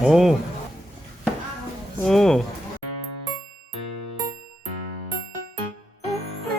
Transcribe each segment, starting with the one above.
오. 오.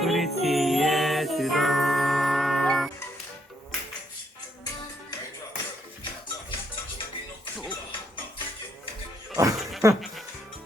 프리티의 드럼.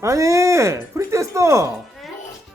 아니, 프리티 했어.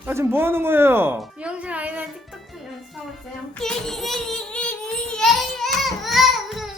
아 지금 뭐 하는 거예요? 미용실 아이들 틱톡 연습하고 있어요.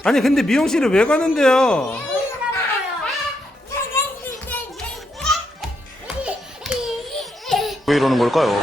아니 근데 미용실을 왜 가는데요? 왜 이러는 걸까요?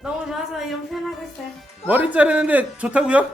너무 좋아서 이런 표현하고 있어요. 머리 자르는데 좋다고요?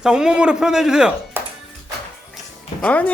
자 온몸으로 표현해 주세요. 아니.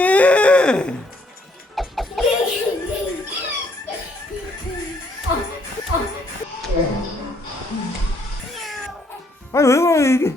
아니 왜 그래 이게?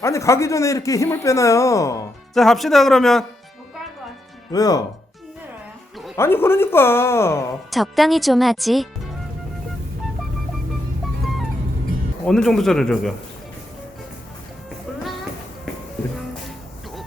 아니 가기 전에 이렇게 힘을 빼나요? 자 갑시다 그러면. 못 갈 것 같아요. 왜요? 아니 그러니까 적당히 좀 하지. 어느 정도 자르려고요? 몰라요.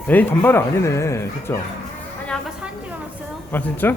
에이 단발은 아니네, 그쵸? 아니 아까 사진 찍어놨어요. 아 진짜?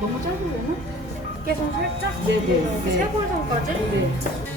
너무 짧으려 나? 이게 좀 살짝 쇄골선까지?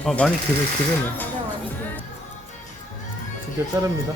아 많이 길어 길으네. 드디어 자릅니다.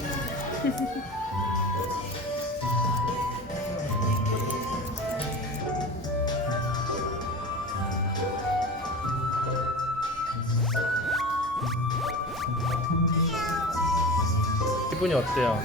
기분이 어때요?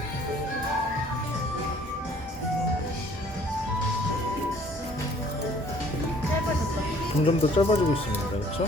점점 더 짧아지고 있습니다. 그렇죠?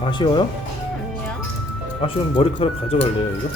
아쉬워요? 아니요. 아쉬우면 머리카락 가져갈래요, 이거?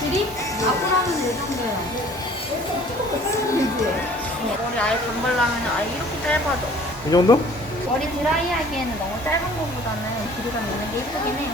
길이? 앞으로 하면 이 정도예요. 머리 아예 단발로 하면 아예 이렇게 짧아져. 이 정도? 머리 드라이하기에는 너무 짧은 것보다는 길이가 있는 게 예쁘긴 해.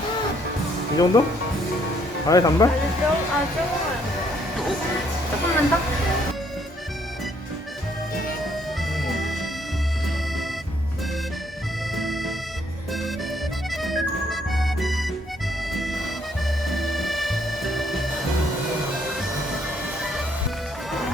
이 정도? 아예 단발? 아주 조, 아, 조금만 더. 조금만 더?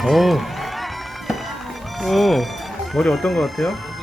오. 오. 머리 어떤 것 같아요?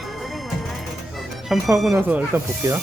샴푸하고 나서 일단 볼게요.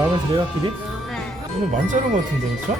마음에 들어요, 길이? 네. 오늘 많이 자른 것 같은데, 그쵸?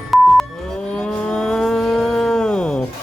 오,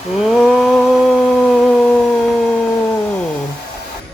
오.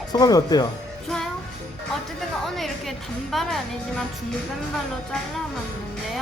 소감이 어때요? 좋아요. 어쨌든 오늘 이렇게 단발은 아니지만 중단발로 잘라봤는데요.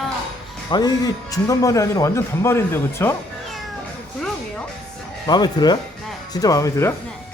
아니, 이게 중단발이 아니라 완전 단발인데, 그쵸? 그러게요? 마음에 들어요? 네. 진짜 마음에 들어요? 네.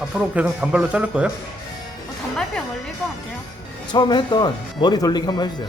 앞으로 계속 단발로 자를 거예요? 어, 단발뼈 걸릴 것 같아요. 처음에 했던 머리 돌리기 한번 해주세요.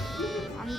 안 돼요.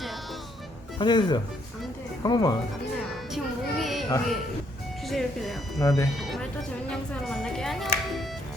한 번 해주세요. 안 돼요. 한 번만. 안 돼요. 지금 목이 아. 이게 주제 이렇게 돼요. 아, 네. 오늘 또 재밌는 영상으로 만날게요. 안녕.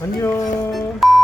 안녕.